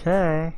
Okay.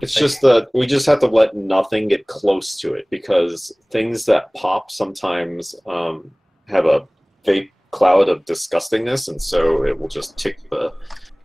It's just that we just have to let nothing get close to it because things that pop sometimes um, have a vape cloud of disgustingness, and so it will just tick the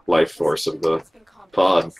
life force of the pod.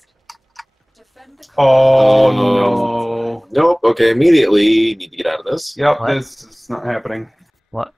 Oh, Oh, no. Nope. Okay, immediately need to get out of this. Yep, What? this is not happening. What?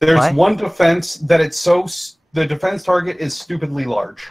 There's Why? one defense that it's so s- the defense target is stupidly large.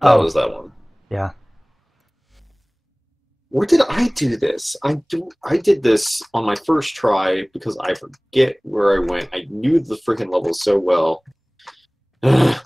That Oh. was that one. Yeah. Where did I do this? I do. I did this on my first try because I forget where I went. I knew the freaking level so well. okay.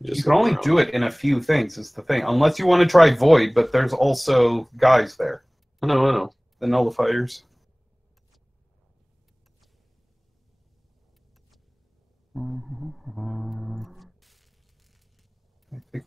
you can only do it in a few things. Is the thing, unless you want to try void, but there's also guys there, I know. I know. the nullifiers.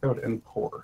I think that would.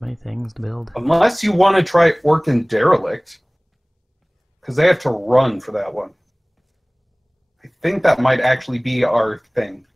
Many things to build. Unless you want to try Orokin Derelict, because they have to run for that one. I think that might actually be our thing.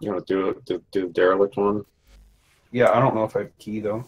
You want to do? Do, do the derelict one? Yeah, I don't know if I have key though.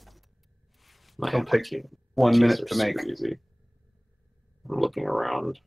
My It'll take you. One minute to super make. Easy. I'm looking around.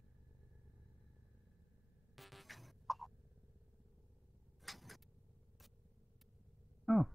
Oh.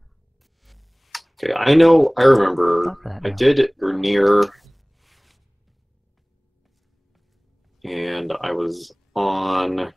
Okay, I know. I remember. Not that I now. did Grineer, and I was on.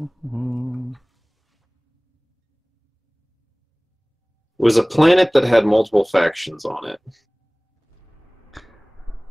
It was a planet that had multiple factions on it.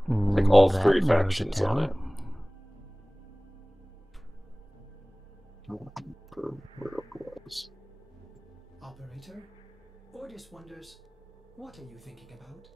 Like all Mm, that three factions on it. I don't remember where it was. Operator, Ordis wonders, what are you thinking about?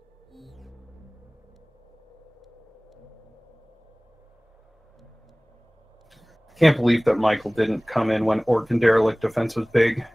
Can't believe that Michael didn't come in when Orokin Derelict defense was big.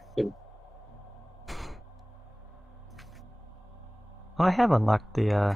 Oh, I have unlocked the uh,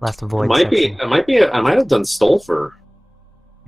last It void. might be. section. It might be. I might have done Stöfler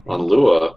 on Lua.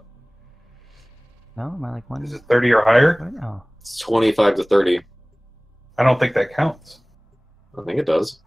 No, am I like one? Is it 30 or higher? No. It's twenty-five to thirty. I don't think that counts. I think it does.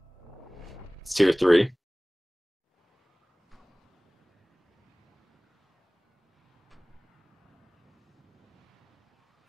It's tier three.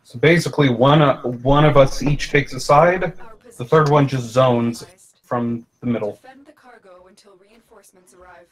So basically, one uh, one of us each takes a side. The third one just zones from the middle. Defend the cargo until reinforcements arrive.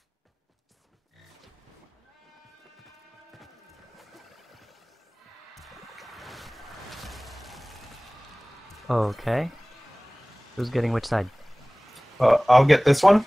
okay. Who's getting which side? Uh, I'll get this one.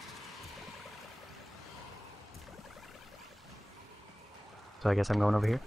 So I guess I'm going over here.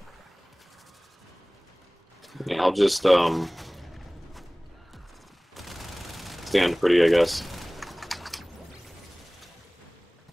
Yeah, I'll just um stand pretty, I guess.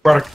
Product.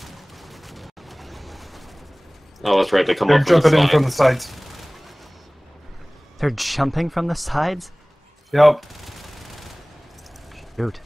Oh, that's right. They come They're up from the jumping in from the sides. They're jumping from the sides. Yep. Shoot.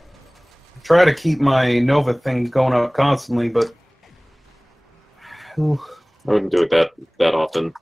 I Try to keep my Nova thing going up constantly, but Ooh. I wouldn't do it that that often.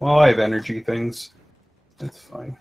Well, I have energy things. It's fine.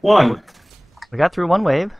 One. We got through one wave.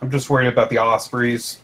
I'm just worried about the Ospreys.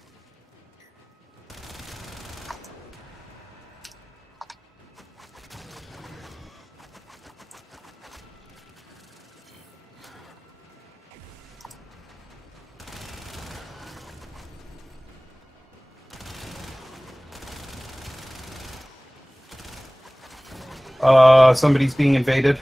Uh, somebody's being invaded.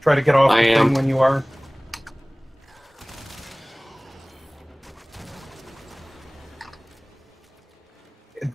Try to get off I the am. thing when you are.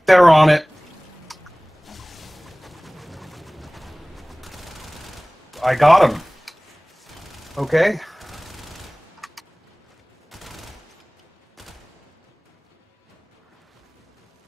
They're on it. I got him. Okay.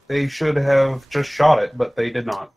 They should have just shot it, but they did not.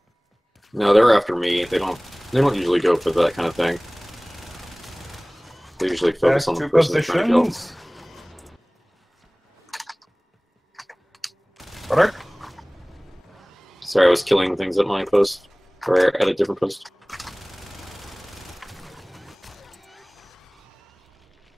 No, they're after me. They don't. They don't usually go for that kind of thing. They usually Back focus on the person they're trying to kill. What? Sorry, I was killing things at my post, or at a different post.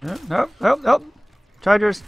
Nope, nope, nope, nope. Chargers.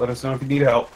Let us know if you need help.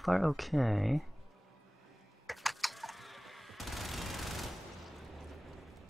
Far, okay.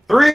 Three.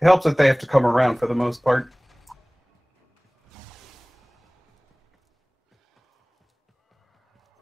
It helps that they have to come around for the most part.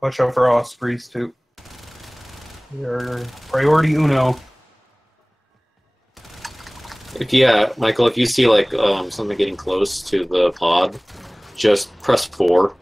Watch out for ospreys too. They're priority uno. If yeah, Michael, if you see like um, something getting close to the pod, just press four.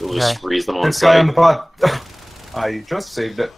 It'll just Okay. freeze them on This guy on the pod. I just saved it.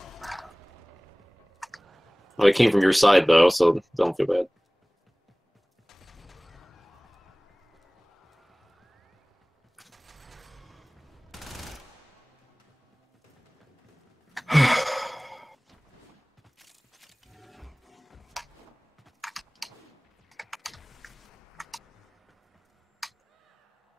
Well, it came from your side though, so don't feel bad.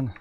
On.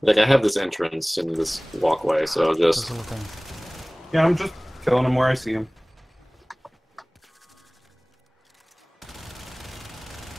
Like I have this entrance in this walkway, so Those just. Yeah, I'm just killing him where I see him.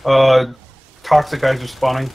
Uh, toxic guys are spawning.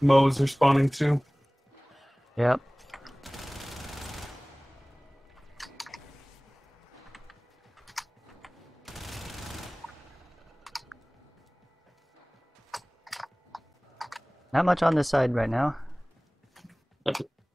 Moas are spawning too. Yep. Not much on this side right now.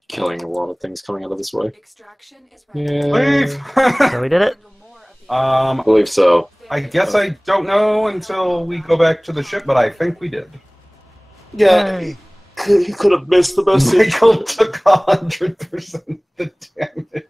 killing a lot of things coming out of this way. Extraction is ready. Yeah, Leave! So we did it. Handle more of the I um, believe so. I guess I don't know until we go back to the ship, but I think we did. Yay. He could have missed the Michael took a hundred percent the damage.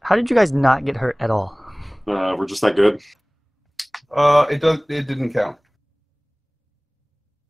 How did you guys not get hurt at all? Uh, we're just that good. Uh, it does. It didn't count.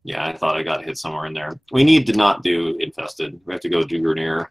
Yeah, I thought I got hit somewhere in there. We need to not do infested. We have to go do Grineer.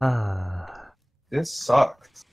Ah. This sucks.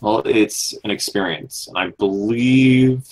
Well, it's an experience, and I believe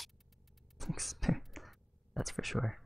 That's for sure.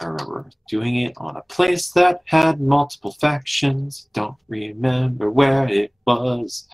I remember doing it on a place that had multiple factions. Don't remember where it was.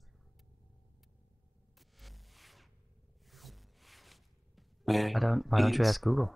Where Why don't Why don't you ask Google?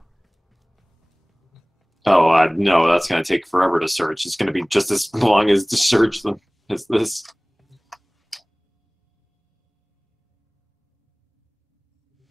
No, that's going to take forever to search. It's going to be just as long as to search them as this.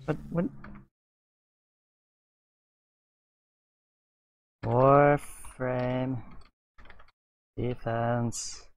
But when Warframe defense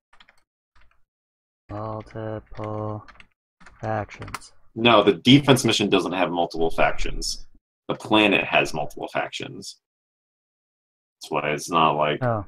multiple factions. No, the defense mission doesn't have multiple factions. The planet has multiple factions. That's why it's not like Oh,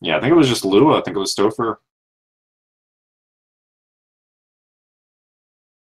yeah. I think it was just Lua. I think it was Stöfler.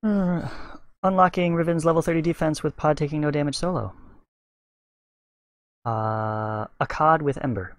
Uh, unlocking Riven's level 30 defense with pod taking no damage solo. Uh, Akkad with Ember.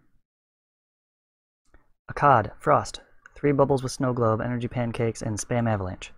Akkad, Frost. Three bubbles with Snow Globe, Energy Pancakes, and Spam Avalanche.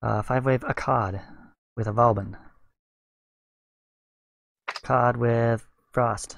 Uh, five wave Akkad with a Valben. Akkad with Frost.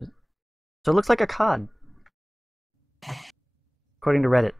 So it looks like a cod. According to Reddit.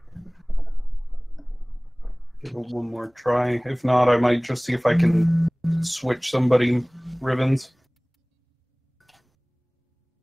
Give it one more try. If not, I might just see if I can switch somebody Rivens.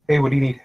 Hey, what do you need?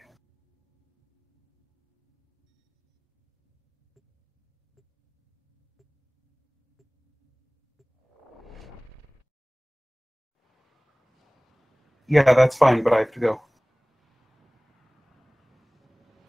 Yeah, that's fine, but I have to go.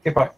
Okay, bye.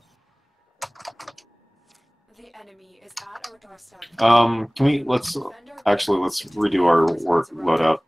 The enemy is at our doorstep. Um, can we let's actually let's redo our work loadout.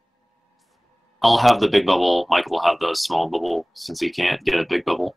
I'll have the big bubble. Mike will have the small bubble since he can't get a big bubble.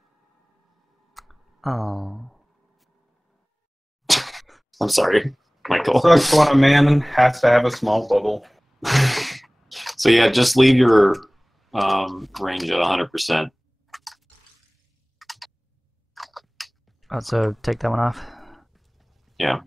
Oh. I'm sorry, Michael. Sucks when a man has to have a small bubble. So yeah, just leave your um, range at 100%. Oh, so take that one off. Yeah.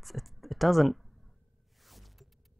It's, it, it doesn't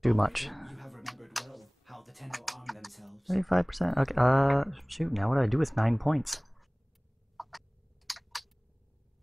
do much. You have remembered well how the Tenno arm themselves. Thirty-five percent. Okay. Uh, shoot. Now what do I do with nine points?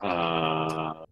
Uh,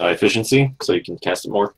uh, efficiency, so you can cast it more.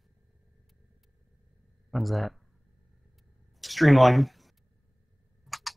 When's that? Streamline.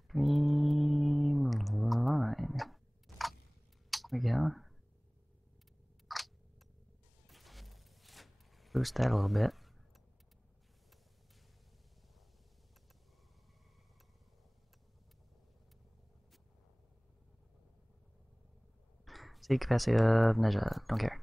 Streamline. There we go. Boost that a little bit. See capacity of Neja. Don't care.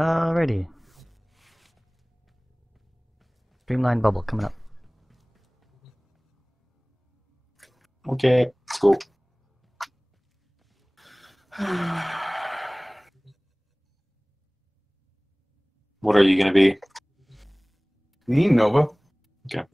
Alrighty. Streamline bubble coming up. Okay, let's go. What are you gonna be? Me, Nova. Okay.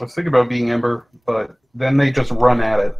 I was thinking about being Ember, but then they just run at it.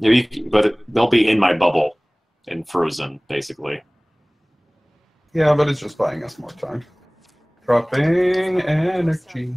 Yeah, you, but they'll be in my bubble, in Frozen, basically. Yeah, but it's just buying us more time. Dropping energy.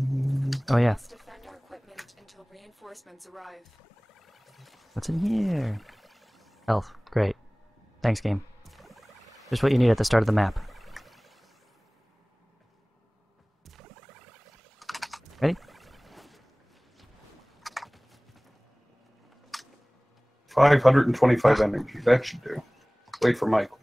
Oh yeah. Let's defend our equipment until reinforcements arrive. What's in here? Health. Great. Thanks, game. Just what you need at the start of the map. Ready? Five hundred and twenty-five energy. That should do. Wait for Michael.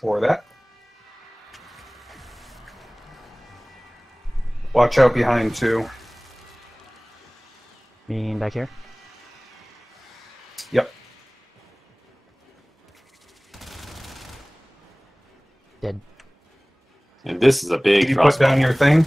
Or that. Watch out behind too. Mean back here. Yep. Dead. And this is a big Did you put down your thing,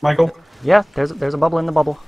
Michael? Yeah, there's a, there's a bubble in the bubble.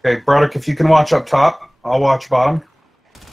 Okay, Broderick, if you can watch up top, I'll watch bottom.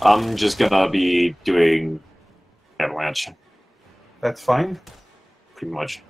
I'm just gonna be doing avalanche, That's fine. pretty much.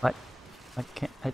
What? I can't. I...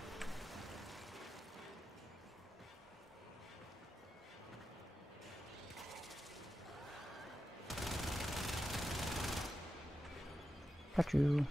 Got you.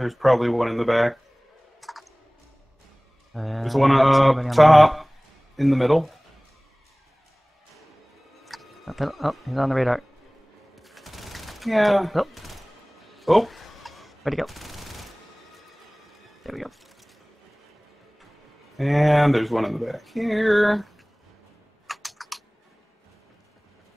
There's probably one in the back. Uh, There's one on up the top, in the middle. Oh, he's on the radar. Yeah. Oh, Oh, where'd he go? There we go. and there's one in the back here.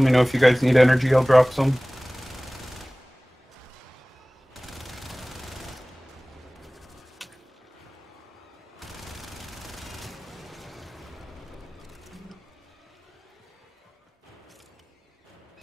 Let me know if you guys need energy, I'll drop some.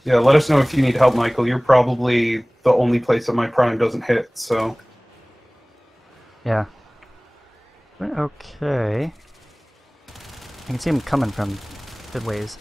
Yeah, let us know if you need help, Michael. You're probably the only place that my prime doesn't hit, so. Yeah. Okay. I can see him coming from good ways.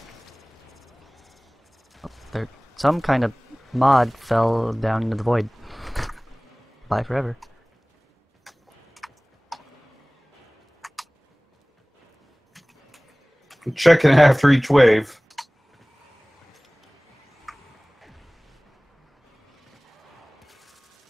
Some kind of mod fell down into the void. Bye forever. I'm checking after each wave.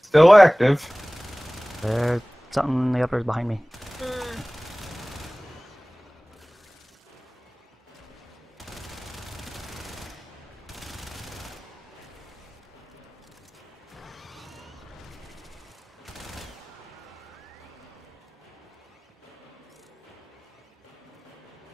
Still active. There's something in the uppers behind me.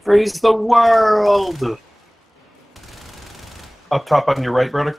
Freeze the world! Up top on your right, brother.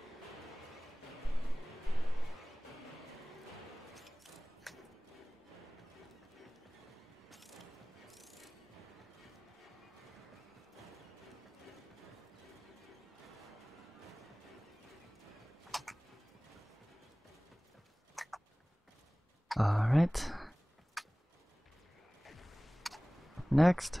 Next.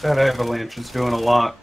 That avalanche is doing a lot.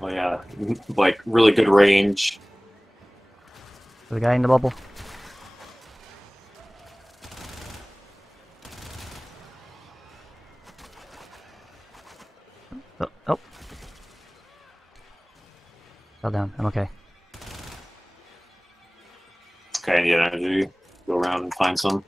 Oh yeah, like really good range. The guy in the bubble. Fell down. I'm okay. Okay, I need energy. Go around and find some.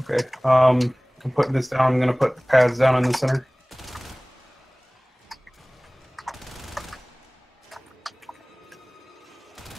Okay. Um, I'm putting this down. I'm gonna put the pads down in the center.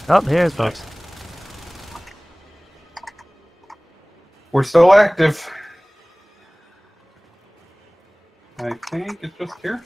Oh, here's folks. We're still active. I think it's just here.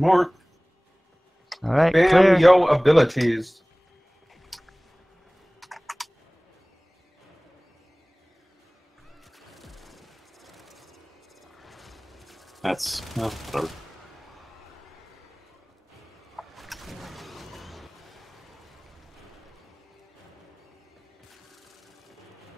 More. Alright, Bam clear. yo abilities. That's well, whatever.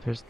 There's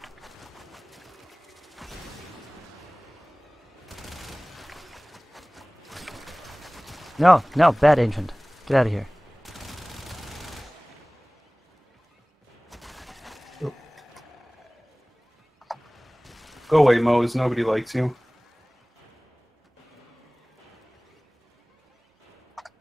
No, no, bad ancient. Get out of here. Go away, Mose. Nobody likes you.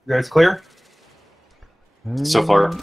You guys clear? So far,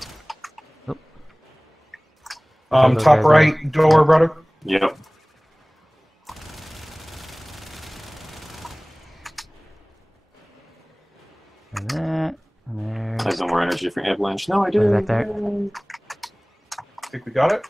Um, top right door, brother. yep. And that, and I there. have no more energy for avalanche. No, I do. back there. think we got it.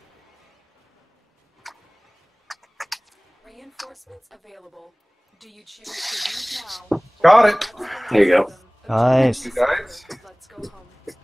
Reinforcements available. Do you choose to use now? Got it. There you go. Nice. You guys, Let's go home. if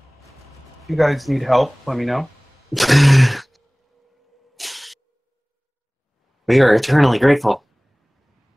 you guys need help, let me know. we are eternally grateful.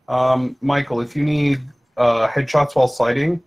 Um, Michael, if you need uh, headshots while sliding,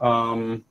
um,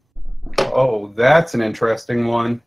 oh, that's an interesting one.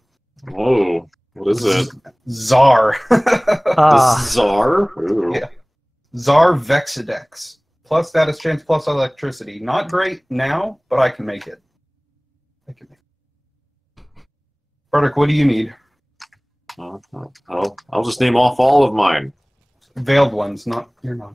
Whoa, what is it? Czar. The Czar? Ooh. Yeah. Czar Vexidex. Plus status chance, plus electricity. Not great now, but I can make it. I can make it. Frederick, what do you need? Uh, I'll, I'll just name off all of mine. Veiled ones, not you're not.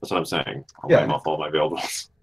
That's what I'm saying. I'll Yeah. name off all my veiled ones.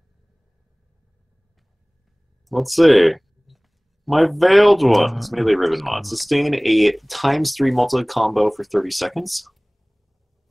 Let's see. My veiled ones, melee Riven mod. Sustain a times three multi combo for 30 seconds.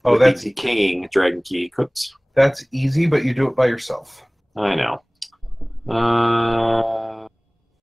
Oh, with that's the decaying dragon key equipped. that's easy, but you do it by yourself. I know. Uh,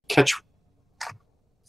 catch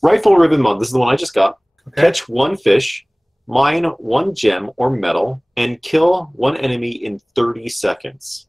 rifle Riven mod. This is the one I just got. Okay. Catch one fish, mine one gem or metal, and kill one enemy in 30 seconds.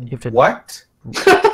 You have to What?